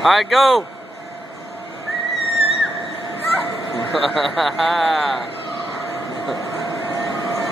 All right, go.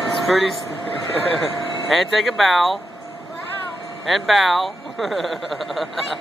it's pretty. and take a bow. Wow. And bow.